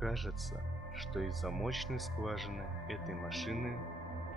Кажется, что из-за мощной скважины этой машины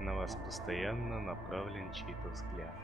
на вас постоянно направлен чей-то взгляд.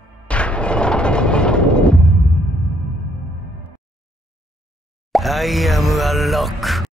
I am a lock.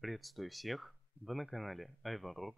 Приветствую всех, вы на канале Айварук.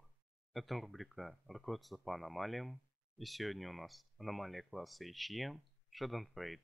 Это рубрика «Руководство по аномалиям». И сегодня у нас аномалия класса HE Schadenfreude.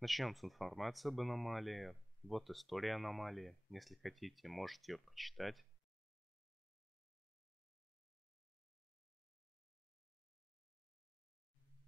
Начнем с информации об аномалии. Вот история аномалии. Если хотите, можете ее прочитать.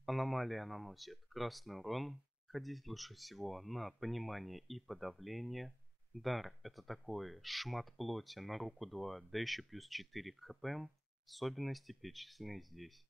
Аномалия наносит красный урон. Ходить лучше всего на понимание и подавление. Дар это такой шмат плоти на руку 2, да еще плюс 4 к хп. Особенности перечислены здесь.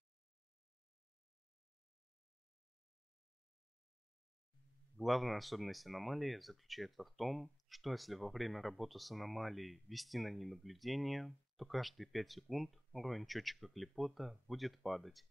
Главная особенность аномалии заключается в том, что если во время работы с аномалией вести на ней наблюдение, то каждые 5 секунд уровень счетчика клепота будет падать.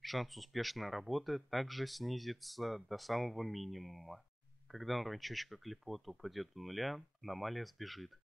Шанс успешной работы также снизится до самого минимума. Когда уровень счетчика клепота упадет до нуля, аномалия сбежит.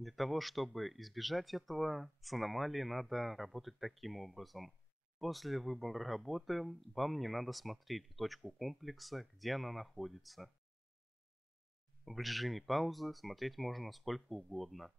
Для того, чтобы избежать этого, с аномалией надо работать таким образом – После выбора работы вам не надо смотреть в точку комплекса, где она находится. В режиме паузы смотреть можно сколько угодно.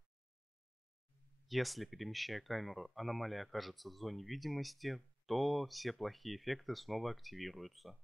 Если перемещая камеру аномалия окажется в зоне видимости, то все плохие эффекты снова активируются.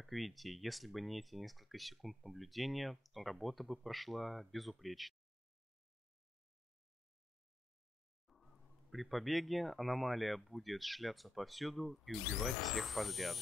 Как видите, если бы не эти несколько секунд наблюдения, то работа бы прошла безупречно. При побеге аномалия будет шляться повсюду и убивать всех подряд.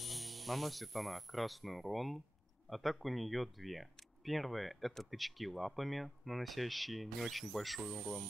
Наносит она красный урон, а так у нее две. Первое это тычки лапами, наносящие не очень большой урон.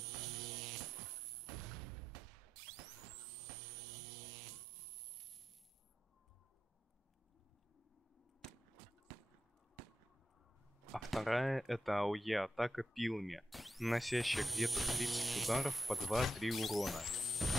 а вторая это АОЕ атака пилами, наносящая где-то 30 ударов по 2-3 урона.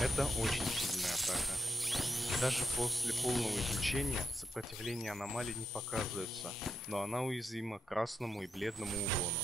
Это очень сильная атака. Даже после полного изучения сопротивление аномалий не показывается, но она уязвима красному и бледному урону.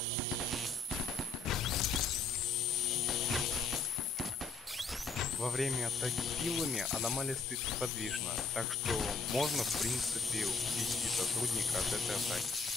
Во время атаки пилами аномалия стоит неподвижно, так что можно в принципе увести сотрудника от этой атаки.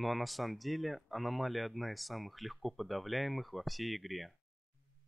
Ну а на самом деле аномалия одна из самых легко подавляемых во всей игре.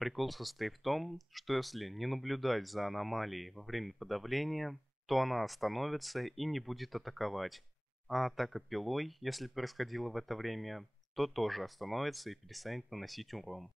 Прикол состоит в том, что если не наблюдать за аномалией во время подавления, то она остановится и не будет атаковать. А атака пилой, если происходила в это время, то тоже остановится и перестанет наносить урон.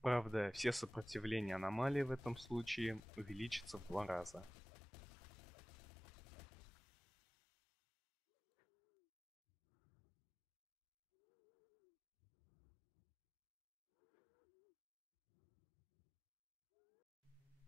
Правда, все сопротивления аномалии в этом случае увеличатся в два раза.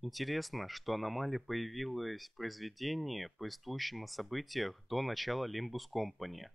Интересно, что аномалия появилась в произведении, повествующем о событиях до начала Limbus Company.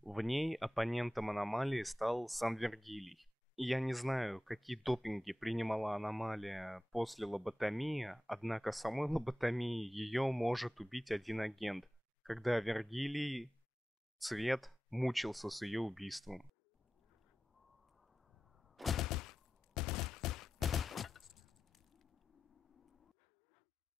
В ней оппонентом аномалии стал сам Вергилий. Я не знаю, какие допинги принимала аномалия после лоботомии, однако самой лоботомии ее может убить один агент, когда Вергилий, Цвет, мучился с ее убийством.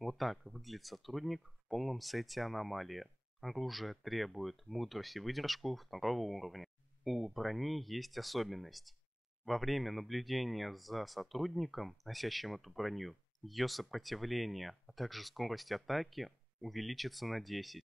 Вот так выглядит сотрудник в полном сете аномалии. Оружие требует мудрость и выдержку второго уровня. У брони есть особенность. Во время наблюдения за сотрудником, носящим эту броню, ее сопротивление, а также скорость атаки увеличится на 10.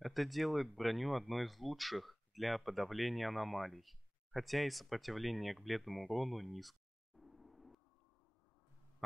Это делает броню одной из лучших для подавления аномалий, хотя и сопротивление к бледному урону низко.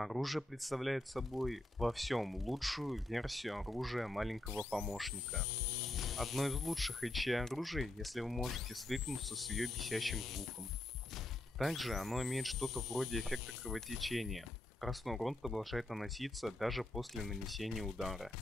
Оружие представляет собой во всем лучшую версию оружия маленького помощника. Одно из лучших HE оружий, если вы можете свыкнуться с ее бесящим звуком. Также оно имеет что-то вроде эффекта кровотечения. Красный урон продолжает наноситься даже после нанесения удара.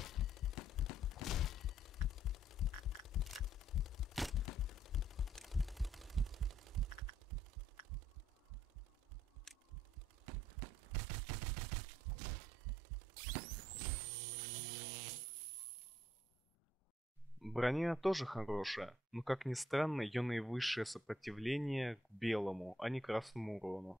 Броня тоже хорошая, но как ни странно, ее наивысшее сопротивление к белому, а не красному урону.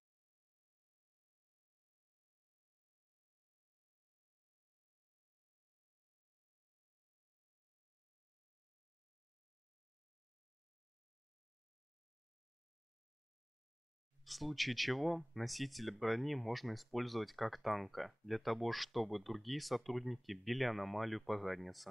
В случае чего, носитель брони можно использовать как танка, для того чтобы другие сотрудники били аномалию по заднице.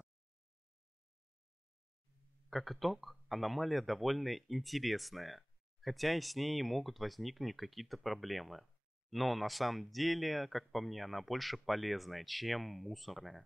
Как итог, аномалия довольно интересная, хотя и с ней могут возникнуть какие-то проблемы. Но на самом деле, как по мне, она больше полезная, чем мусорная.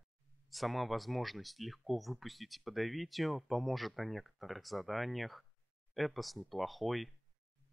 Сама возможность легко выпустить и подавить ее поможет на некоторых заданиях, эпос неплохой,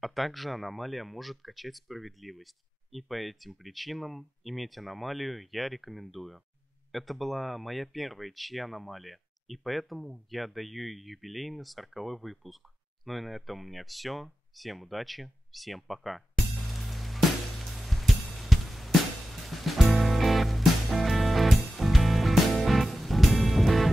а также аномалия может качать справедливость. И по этим причинам иметь аномалию я рекомендую. Это была моя первая чья аномалия. И поэтому я даю юбилейный сороковой выпуск. Ну и на этом у меня все. Всем удачи, всем пока.